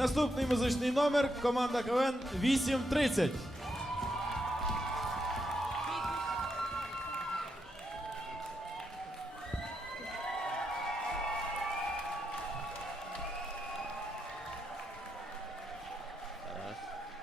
Наступний музичний номер команда КВН 8.30.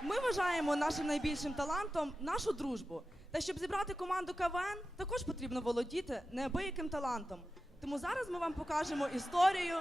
Ми вважаємо нашим найбільшим талантом нашу дружбу. Та щоб зібрати команду КВН, також потрібно володіти неабияким талантом. Тому зараз ми вам покажемо історію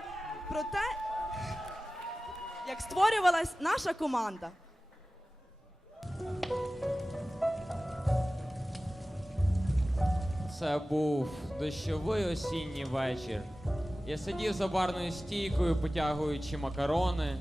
про те, як створювалась наша команда. Це був дощовий осінній вечір. Я сидів за барною стійкою, потягуючи макарони,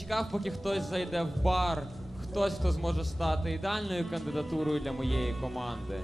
чекав, поки хтось зайде в бар, хтось, хто зможе стати ідеальною кандидатурою для моєї команди.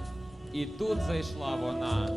І тут зайшла вона.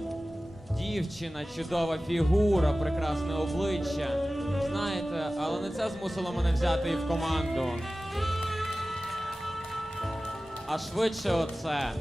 Дівчина, чудова фігура, прекрасне обличчя. Знаєте, але не це змусило мене взяти її в команду. А швидше оце.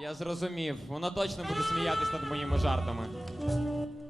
Я зрозумів, вона точно буде сміятись над моїми жартами.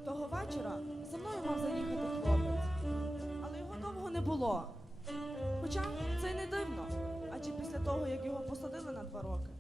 Того вечора за мною мав заїхати хлопець, але його довго не було. Хоча це й не дивно, адже після того, як його посадили на два роки,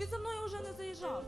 він за мною вже не заїжджав,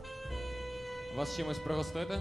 Вас чимось пригостити?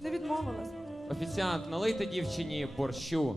не відмовилась. Офіціант, налийте дівчині борщу.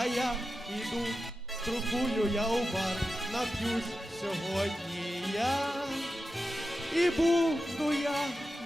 А я іду, трукую я у бар, нап'юсь сьогодні я. Буду я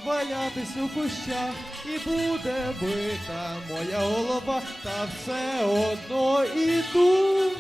валятись у кущах, і буде бита моя голова, та все одно іду.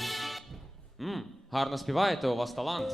Мм, гарно співаєте, у вас талант.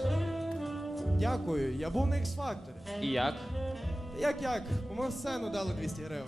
Дякую, я був на X-Factor. І як? Як як? Кому в сцену дали 200 гривень.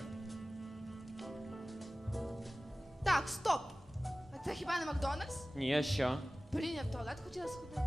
Так, стоп! А це хіба не Макдональдс? Ні, а що? Блін, я в туалет хотіла сходити.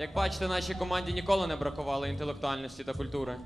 Як бачите, нашій команді ніколи не бракувало інтелектуальності та культури.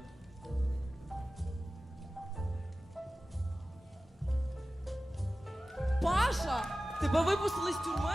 Паша, тебе випустили з тюрми?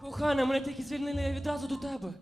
Кохана, мене тільки звільнили, я відразу до тебе.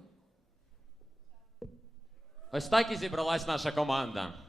Ось так і зібралась наша команда.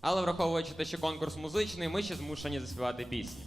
Але враховуючи те, що конкурс музичний, ми ще змушені заспівати пісню.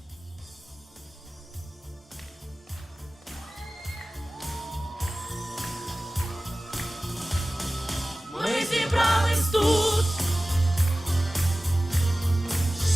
Ми зібрались тут,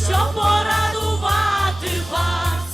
щоб порадувати вас,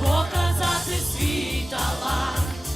показати свій талант,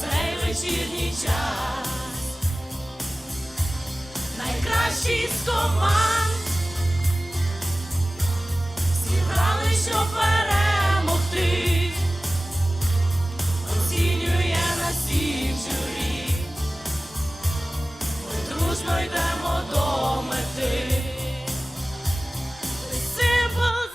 цей вечірній час, з команд зібрали, щоб перемогти, оцінює нас всіх журі. Ми дружно йдемо до мети.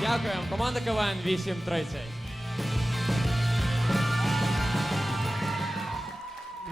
Дякуємо. Команда КВН 8.30.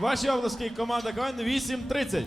Ваші обласки команда КВН 8.30.